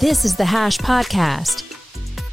This is the Hash Podcast.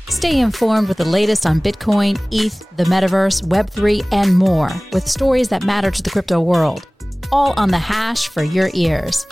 Stay informed with the latest on Bitcoin, ETH, the metaverse, Web3, and more with stories that matter to the crypto world. All on the Hash for your ears.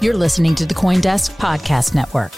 You're listening to the Coindesk Podcast Network.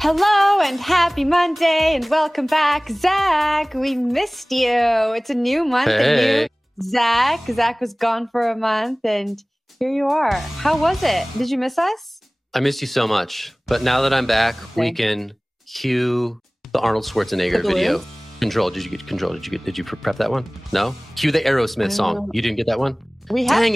Hello and happy Monday and welcome back, Zach. We missed you. It's a new month, hey. a new Zach. Zach was gone for a month and here you are. How was it? Did you miss us? I missed you so much. But now that I'm back, we can cue the Arnold Schwarzenegger The video. Control. Did you get control? Did you get? Did you prep that one? No. Cue the Aerosmith song. No. You didn't get that one. We have Dang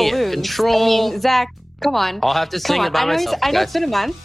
it, control. I mean, Zach, come on. I'll have to come sing on. it by I know, myself. I know guys. it's been a month.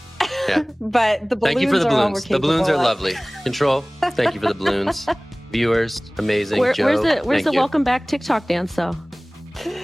Yeah. but the balloons Thank you for the are balloons. The balloons are of. lovely. Control. Thank you for the balloons. Viewers, amazing. Where, Joe, where's the Where's the you. welcome back TikTok dance though?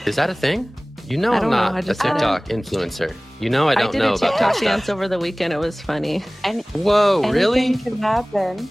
Is that a thing? You know I I'm don't know. not I a just did it. TikTok influencer. You know I don't did know a about TikTok that dance over the weekend. It was funny. And Whoa, anything really? can happen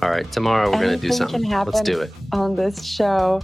All right, tomorrow we're gonna do something. can happen. Let's do it. on this show.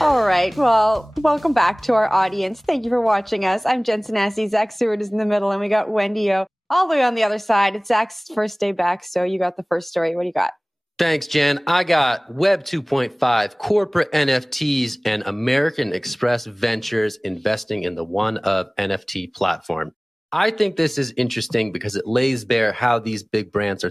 All right. Well, welcome back to our audience. Thank you for watching us. I'm Jen Sanasie. Zach Seward is in the middle, and we got Wendy O all the way on the other side. It's Zach's first day back, so you got the first story. What do you got? Thanks, Jen. I got Web 2.5, corporate NFTs, and American Express Ventures investing in the OneOf NFT platform. I think this is interesting because it lays bare how these big brands are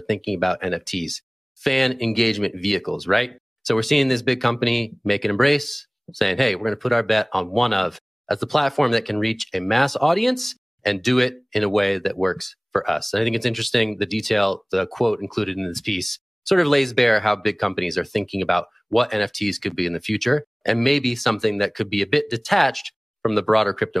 thinking about NFTs, fan engagement vehicles, right? So we're seeing this big company make an embrace, saying, hey, we're going to put our bet on OneOf as the platform that can reach a mass audience and do it in a way that works for us. And I think it's interesting the detail, the quote included in this piece sort of lays bare how big companies are thinking about what NFTs could be in the future and maybe something that could be a bit detached from the broader crypto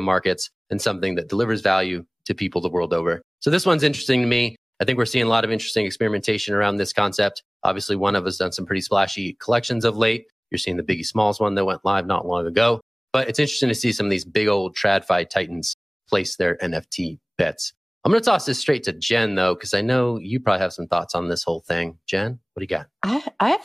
markets and something that delivers value to people the world over. So this one's interesting to me. I think we're seeing a lot of interesting experimentation around this concept. Obviously, one of us done some pretty splashy collections of late. You're seeing the Biggie Smalls one that went live not long ago. But it's interesting to see some of these big old TradFi titans place their NFT bets. I'm going to toss this straight to Jen, though, because I know you probably have some thoughts on this whole thing. Jen, what do you got? I, I have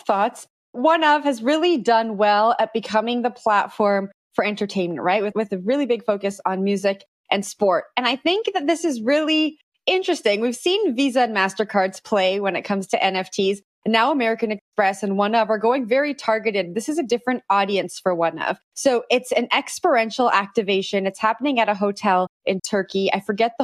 thoughts. OneOf has really done well at becoming the platform for entertainment, right? With, with a really big focus on music and sport. And I think that this is really interesting. We've seen Visa and MasterCards play when it comes to NFTs. And now American Express and OneOf are going very targeted. This is a different audience for OneOf. So it's an experiential activation. It's happening at a hotel in Turkey. I forget the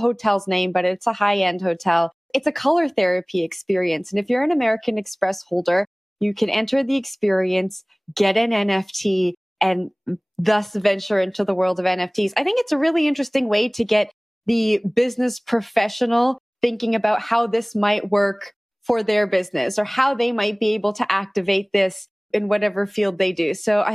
hotel's name, but it's a high end hotel. It's a color therapy experience. And if you're an American Express holder, you can enter the experience, get an NFT, and thus venture into the world of NFTs. I think it's a really interesting way to get the business professional thinking about how this might work for their business or how they might be able to activate this in whatever field they do. So I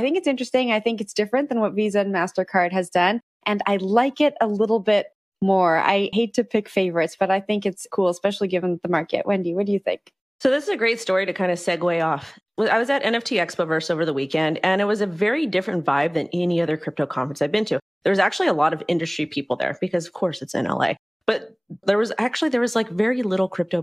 think it's interesting. I think it's different than what Visa and MasterCard has done. And I like it a little bit more. I hate to pick favorites, but I think it's cool, especially given the market. Wendy, what do you think? So this is a great story to kind of segue off. I was at NFT Expoverse over the weekend, and it was a very different vibe than any other crypto conference I've been to. There was actually a lot of industry people there because, of course, it's in LA. But there was actually there was like very little crypto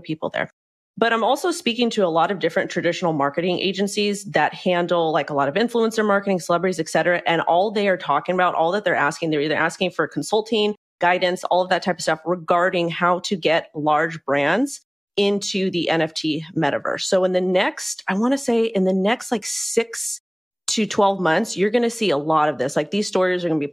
people there. But I'm also speaking to a lot of different traditional marketing agencies that handle like a lot of influencer marketing, celebrities, et cetera. And all they are talking about, all that they're asking, they're either asking for consulting, guidance, all of that type of stuff regarding how to get large brands into the NFT metaverse. So in the next, I want to say in the next like six to 12 months, you're going to see a lot of this. Like these stories are going to be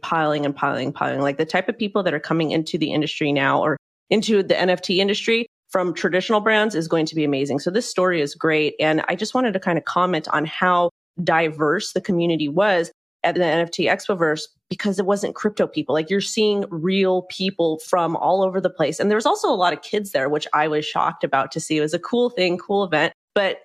piling and piling, piling. Like the type of people that are coming into the industry now or into the NFT industry from traditional brands is going to be amazing. So this story is great. And I just wanted to kind of comment on how diverse the community was at the NFT Expoverse because it wasn't crypto people. Like you're seeing real people from all over the place. And there was also a lot of kids there, which I was shocked about to see. It was a cool thing, cool event. But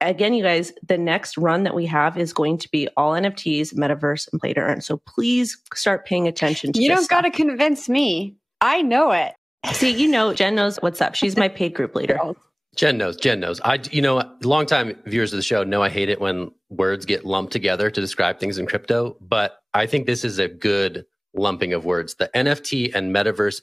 again, you guys, the next run that we have is going to be all NFTs, metaverse, and play to earn. So please start paying attention to You don't got to convince me. I know it. See, you know, Jen knows what's up. She's my paid group leader. Jen knows. Jen knows. I, you know, longtime viewers of the show know I hate it when words get lumped together to describe things in crypto, but I think this is a good lumping of words. The NFT and metaverse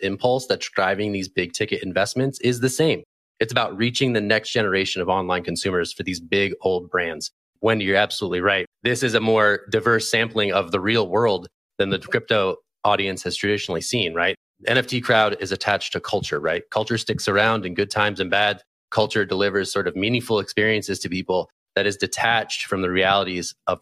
impulse that's driving these big ticket investments is the same. It's about reaching the next generation of online consumers for these big old brands. Wendy, you're absolutely right. This is a more diverse sampling of the real world than the crypto audience has traditionally seen, right? NFT crowd is attached to culture, right? Culture sticks around in good times and bad culture delivers sort of meaningful experiences to people that is detached from the realities of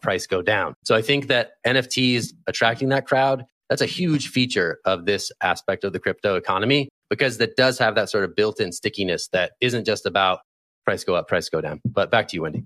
price go down. So I think that NFTs attracting that crowd, that's a huge feature of this aspect of the crypto economy because that does have that sort of built in stickiness that isn't just about price go up, price go down. But back to you, Wendy.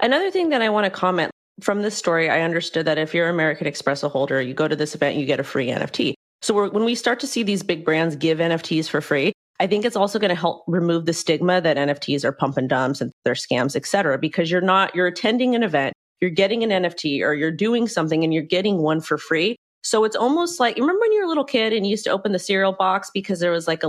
Another thing that I want to comment from this story, I understood that if you're American Express holder, you go to this event, you get a free NFT. So when we start to see these big brands give NFTs for free, I think it's also going to help remove the stigma that NFTs are pump and dumps and they're scams, et cetera, because you're not, you're attending an event, you're getting an NFT or you're doing something and you're getting one for free. So it's almost like, remember when you were a little kid and you used to open the cereal box because there was like a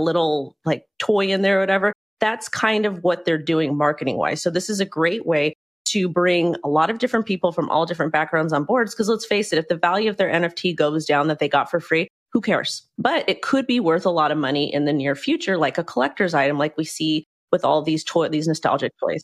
little like toy in there or whatever? That's kind of what they're doing marketing wise. So this is a great way to bring a lot of different people from all different backgrounds on boards. Because let's face it, if the value of their NFT goes down that they got for free, who cares? But it could be worth a lot of money in the near future, like a collector's item, like we see with all these toy, these nostalgic toys.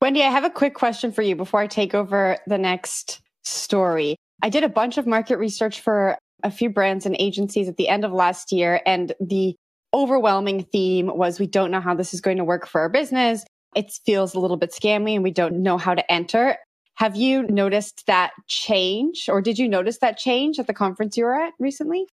Wendy, I have a quick question for you before I take over the next story. I did a bunch of market research for a few brands and agencies at the end of last year, and the overwhelming theme was we don't know how this is going to work for our business. It feels a little bit scammy and we don't know how to enter. Have you noticed that change or did you notice that change at the conference you were at recently?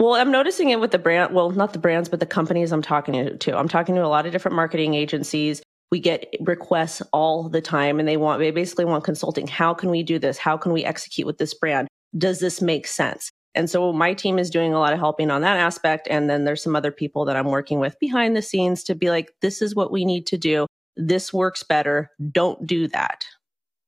Well, I'm noticing it with the brand, well, not the brands, but the companies I'm talking to. I'm talking to a lot of different marketing agencies. We get requests all the time and they want, they basically want consulting. How can we do this? How can we execute with this brand? Does this make sense? And so my team is doing a lot of helping on that aspect. And then there's some other people that I'm working with behind the scenes to be like, this is what we need to do. This works better. Don't do that.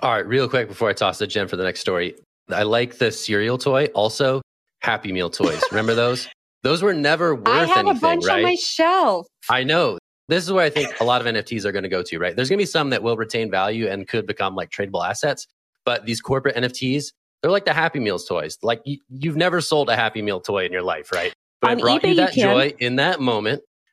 All right, real quick before I toss the Jen for the next story. I like the cereal toy. Also, Happy Meal toys. Remember those? Those were never worth anything. I have anything, a bunch right? on my shelf. I know. This is where I think a lot of NFTs are going to go to, right? There's going to be some that will retain value and could become like tradable assets. But these corporate NFTs, they're like the Happy Meals toys. Like you, have never sold a Happy Meal toy in your life, right? But on it brought eBay, you that you joy in that moment.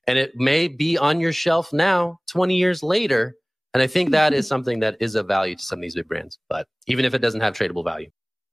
And it may be on your shelf now, 20 years later. And I think that is something that is of value to some of these big brands. But even if it doesn't have tradable value.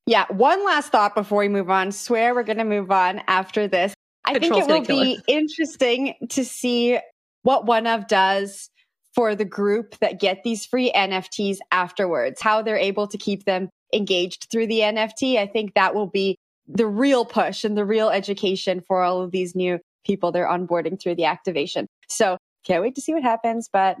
Yeah, one last thought before we move on. Swear we're going to move on after this. I think it will be interesting to see what OneOf does for the group that get these free NFTs afterwards, how they're able to keep them engaged through the NFT. I think that will be the real push and the real education for all of these new people they're onboarding through the activation. So can't wait to see what happens, but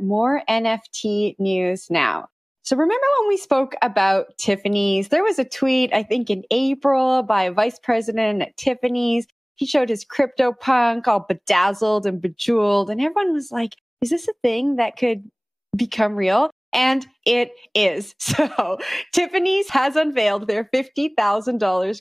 more NFT news now. So remember when we spoke about Tiffany's? There was a tweet, I think in April by a vice president at Tiffany's. He showed his CryptoPunk all bedazzled and bejeweled. And everyone was like, is this a thing that could become real? And it is. So Tiffany's has unveiled their $50,000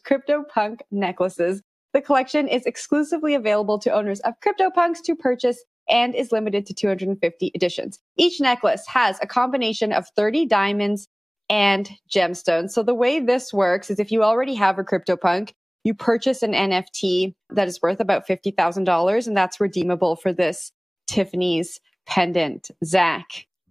CryptoPunk necklaces. The collection is exclusively available to owners of CryptoPunks to purchase and is limited to 250 editions. Each necklace has a combination of 30 diamonds and gemstones. So the way this works is if you already have a CryptoPunk, you purchase an NFT that is worth about $50,000 and that's redeemable for this Tiffany's pendant. Zach.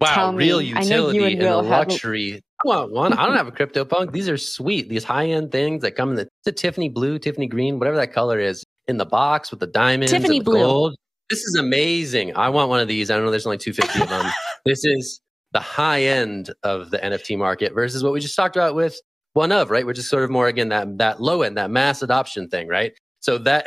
Wow, real me, utility and a luxury. I want one. I don't have a CryptoPunk. These are sweet. These high end things that come in the, the Tiffany blue, Tiffany green, whatever that color is in the box with the diamonds, Tiffany blue. Gold. This is amazing. I want OneOf these. I don't know there's only 250 of them. this is the high end of the NFT market versus what we just talked about with one of, right? Which is sort of more again that that low end, that mass adoption thing, right? So that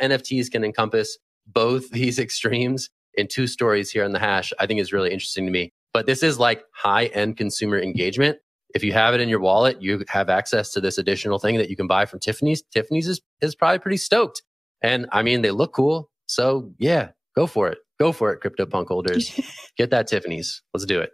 NFTs can encompass both these extremes in two stories here on the hash, I think is really interesting to me. But this is like high end consumer engagement. If you have it in your wallet, you have access to this additional thing that you can buy from Tiffany's. Tiffany's is, is probably pretty stoked. And I mean, they look cool. So yeah, go for it. Go for it, CryptoPunk holders. Get that Tiffany's. Let's do it.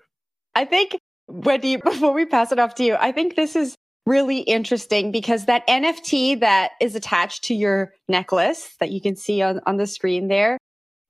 I think, Wendy, before we pass it off to you, I think this is really interesting because that NFT that is attached to your necklace that you can see on, on the screen there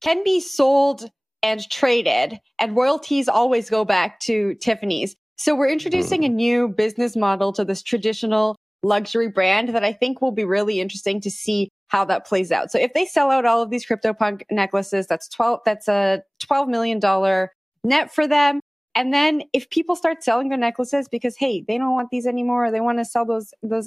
can be sold and traded, and royalties always go back to Tiffany's. So we're introducing hmm. a new business model to this traditional luxury brand that I think will be really interesting to see how that plays out. So if they sell out all of these CryptoPunk necklaces, that's 12, that's a $12 million net for them. And then if people start selling their necklaces because, hey, they don't want these anymore, they want to sell those, those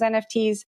NFTs,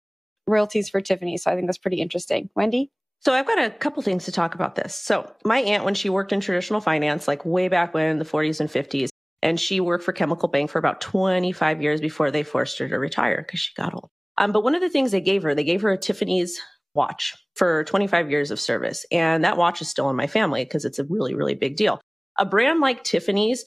royalties for Tiffany. So I think that's pretty interesting. Wendy? So I've got a couple things to talk about this. So my aunt, when she worked in traditional finance, like way back when in the 40s and 50s, and she worked for Chemical Bank for about 25 years before they forced her to retire because she got old. Um, but one of the things they gave her, they gave her a Tiffany's watch for 25 years of service. And that watch is still in my family because it's a really, really big deal. A brand like Tiffany's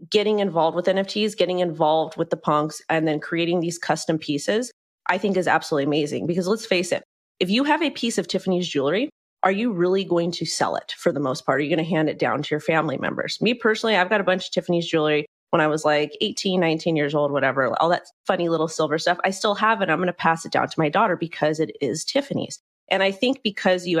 getting involved with NFTs, getting involved with the punks, and then creating these custom pieces, I think is absolutely amazing. Because let's face it, if you have a piece of Tiffany's jewelry, are you really going to sell it for the most part? Are you going to hand it down to your family members? Me personally, I've got a bunch of Tiffany's jewelry when I was like 18, 19 years old, whatever, all that funny little silver stuff. I still have it. I'm going to pass it down to my daughter because it is Tiffany's. And I think because you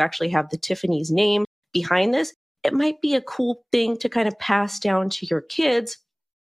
actually have the Tiffany's name behind this, it might be a cool thing to kind of pass down to your kids.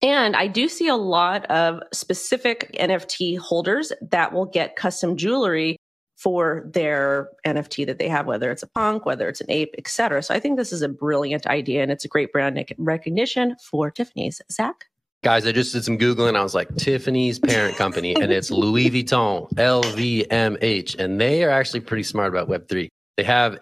And I do see a lot of specific NFT holders that will get custom jewelry for their NFT that they have, whether it's a punk, whether it's an ape, etc. So I think this is a brilliant idea and it's a great brand recognition for Tiffany's. Zach? Guys, I just did some Googling. I was like, Tiffany's parent company, and it's Louis Vuitton, LVMH. And they are actually pretty smart about Web3. They have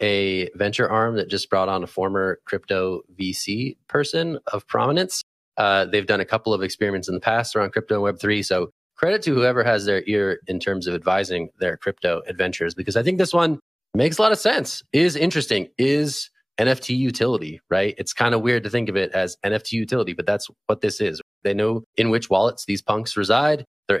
a venture arm that just brought on a former crypto VC person of prominence. Uh, they've done a couple of experiments in the past around crypto and Web3. So credit to whoever has their ear in terms of advising their crypto adventures, because I think this one makes a lot of sense, is interesting, is NFT utility, right? It's kind of weird to think of it as NFT utility, but that's what this is. They know in which wallets these punks reside. They're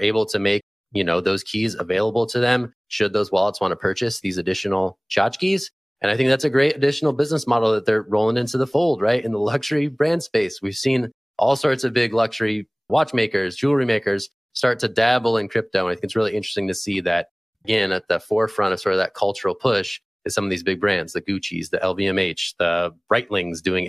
able to make, you know, those keys available to them should those wallets want to purchase these additional tchotchkes. And I think that's a great additional business model that they're rolling into the fold, right? In the luxury brand space. We've seen all sorts of big luxury watchmakers, jewelry makers start to dabble in crypto. And I think it's really interesting to see that again at the forefront of sort of that cultural push is some of these big brands, the Gucci's, the LVMH, the Breitlings doing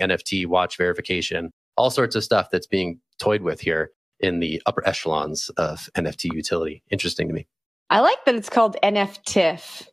NFT watch verification, all sorts of stuff that's being toyed with here in the upper echelons of NFT utility. Interesting to me. I like that it's called NFTiff.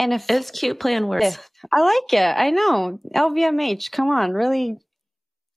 NF- it's cute plan words. I like it. I know. LVMH, come on, really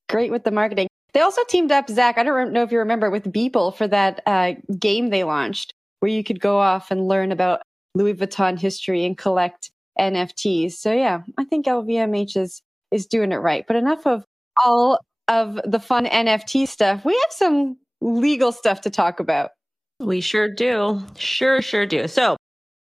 great with the marketing. They also teamed up, Zach. I don't know if you remember with Beeple for that uh, game they launched where you could go off and learn about Louis Vuitton history and collect NFTs. So yeah, I think LVMH is is doing it right. But enough of all of the fun NFT stuff. We have some legal stuff to talk about. We sure do. Sure, sure do. So,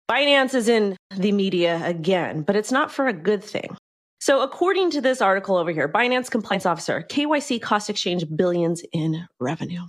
Binance is in the media again, but it's not for a good thing. So, according to this article over here, Binance compliance officer, KYC cost exchange billions in revenue.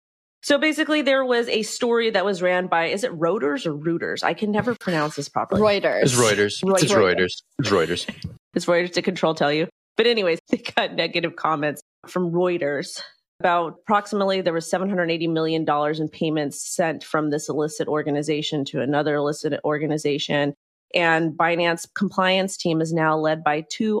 So basically, there was a story that was ran by, is it Reuters or Reuters? I can never pronounce this properly. Reuters. It's Reuters. Reuters. It's Reuters. It's Reuters. it's Reuters to control tell you. But anyways, they got negative comments from Reuters about approximately there was $780 million in payments sent from this illicit organization to another illicit organization. And Binance compliance team is now led by two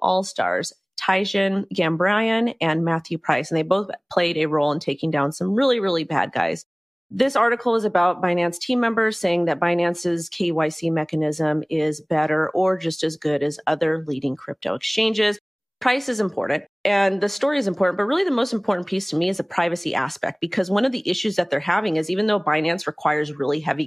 all-stars, Tigran Gambaryan and Matthew Price, and they both played a role in taking down some really, really bad guys. This article is about Binance team members saying that Binance's KYC mechanism is better or just as good as other leading crypto exchanges. Price is important and the story is important, but really the most important piece to me is the privacy aspect because one of the issues that they're having is even though Binance requires really heavy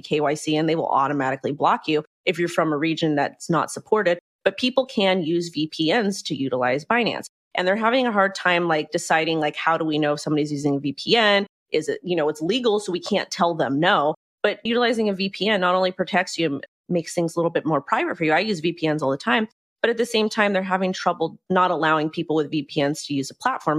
KYC and they will automatically block you if you're from a region that's not supported, but people can use VPNs to utilize Binance. And they're having a hard time like deciding like how do we know if somebody's using a VPN? Is it, you know, it's legal, so we can't tell them no. But utilizing a VPN not only protects you, makes things a little bit more private for you. I use VPNs all the time, but at the same time, they're having trouble not allowing people with VPNs to use a platform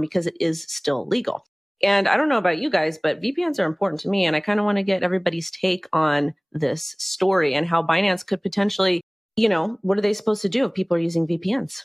because it is still legal. And I don't know about you guys, but VPNs are important to me. And I kind of want to get everybody's take on this story and how Binance could potentially, you know, what are they supposed to do if people are using VPNs?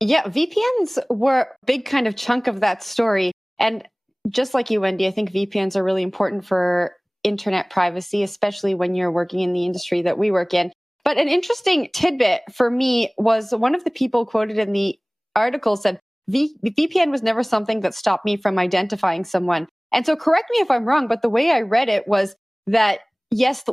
Yeah, VPNs were a big kind of chunk of that story. And just like you, Wendy, I think VPNs are really important for internet privacy, especially when you're working in the industry that we work in. But an interesting tidbit for me was one of the people quoted in the article said, VPN was never something that stopped me from identifying someone. And so correct me if I'm wrong, but the way I read it was that yes, the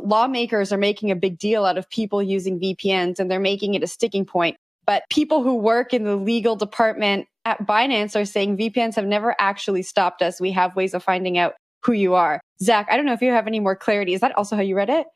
lawmakers are making a big deal out of people using VPNs and they're making it a sticking point. But people who work in the legal department at Binance are saying VPNs have never actually stopped us. We have ways of finding out who you are. Zach, I don't know if you have any more clarity. Is that also how you read it?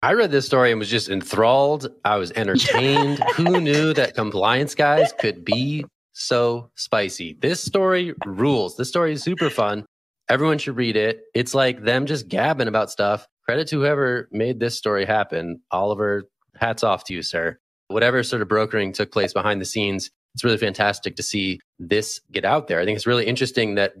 I read this story and was just enthralled. I was entertained. Who knew that compliance guys could be so spicy? This story rules. This story is super fun. Everyone should read it. It's like them just gabbing about stuff. Credit to whoever made this story happen. Oliver, hats off to you, sir. Whatever sort of brokering took place behind the scenes, it's really fantastic to see this get out there. I think it's really interesting that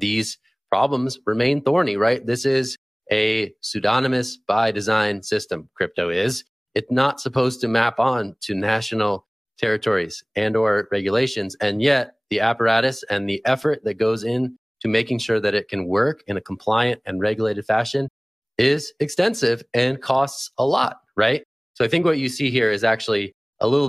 these problems remain thorny, right? This is a pseudonymous by design system. Crypto is. It's not supposed to map on to national territories and or regulations. And yet the apparatus and the effort that goes in to making sure that it can work in a compliant and regulated fashion is extensive and costs a lot, right? So I think what you see here is actually a little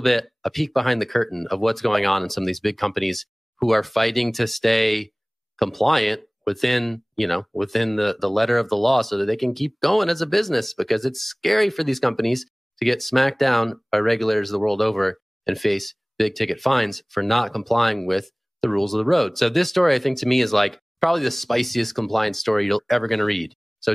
bit a peek behind the curtain of what's going on in some of these big companies who are fighting to stay compliant within you know within the the letter of the law so that they can keep going as a business because it's scary for these companies to get smacked down by regulators the world over and face big ticket fines for not complying with the rules of the road so this story i think to me is like probably the spiciest compliance story you're ever going to read so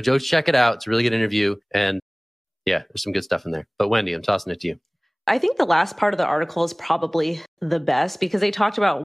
joe check it out it's a really good interview and yeah there's some good stuff in there but wendy i'm tossing it to you I think the last part of the article is probably the best because they talked about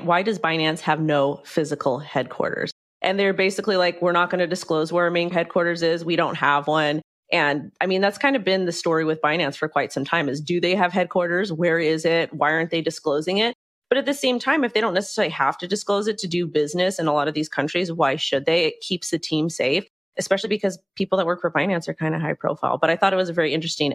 why does Binance have no physical headquarters? And they're basically like, we're not going to disclose where our main headquarters is. We don't have one. And I mean, that's kind of been the story with Binance for quite some time is do they have headquarters? Where is it? Why aren't they disclosing it? But at the same time, if they don't necessarily have to disclose it to do business in a lot of these countries, why should they? It keeps the team safe, especially because people that work for Binance are kind of high profile. But I thought it was a very interesting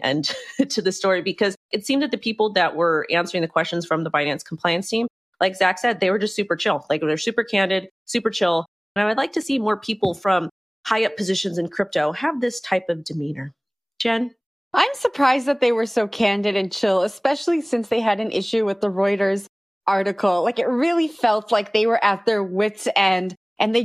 end to the story because it seemed that the people that were answering the questions from the Binance compliance team, like Zach said, they were just super chill. Like they're super candid, super chill. And I would like to see more people from high up positions in crypto have this type of demeanor. Jen? I'm surprised that they were so candid and chill, especially since they had an issue with the Reuters article. Like it really felt like they were at their wits' end and they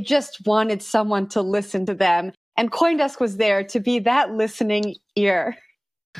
just wanted someone to listen to them. And Coindesk was there to be that listening ear.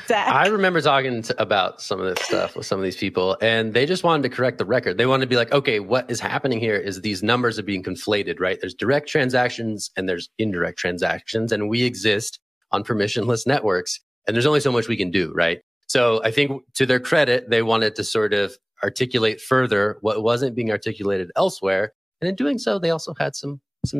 Zach. I remember talking to, about some of this stuff with some of these people, and they just wanted to correct the record. They wanted to be like, okay, what is happening here is these numbers are being conflated, right? There's direct transactions and there's indirect transactions, and we exist on permissionless networks, and there's only so much we can do, right? So I think to their credit, they wanted to sort of articulate further what wasn't being articulated elsewhere. And in doing so, they also had some some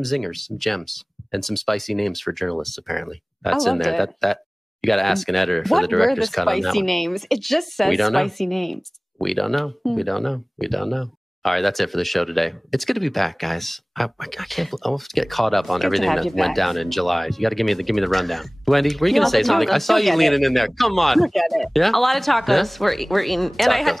zingers, some gems, and some spicy names for journalists. Apparently, that's in there. It. That that you got to ask an editor for what the director's were the cut on that spicy one. names? It just says We don't know. spicy names. We don't know. Hmm. We don't know. We don't know. All right, that's it for the show today. It's good to be back, guys. I, I, I can't. bel- I have to get caught up on Good everything that went back. down in July. You got to give me the give me the rundown. Wendy, were you You going to say the something? I saw You'll you get leaning in there. Come on. Look at it. Yeah. A lot of tacos we're, we're eating. And I had Tacos.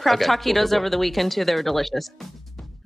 craft Okay. Cool, taquitos cool, cool. over the weekend too. They were delicious.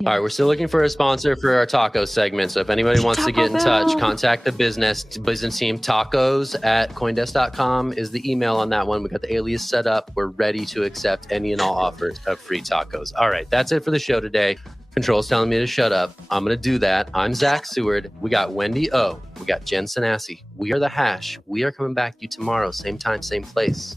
All right, we're still looking for a sponsor for our taco segment. So if anybody wants to get in Taco touch, contact the business business team. Tacos at coindesk.com is the email on that one. We got the alias set up. We're ready to accept any and all offers of free tacos. All right, that's it for the show today. Control's telling me to shut up. I'm going to do that. I'm Zach Seward. We got Wendy O. We got Jen Sanasie. We are the hash. We are coming back to you tomorrow, same time, same place.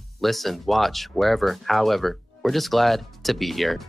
Listen, watch, wherever, however. We're just glad to be here.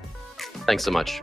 Thanks so much.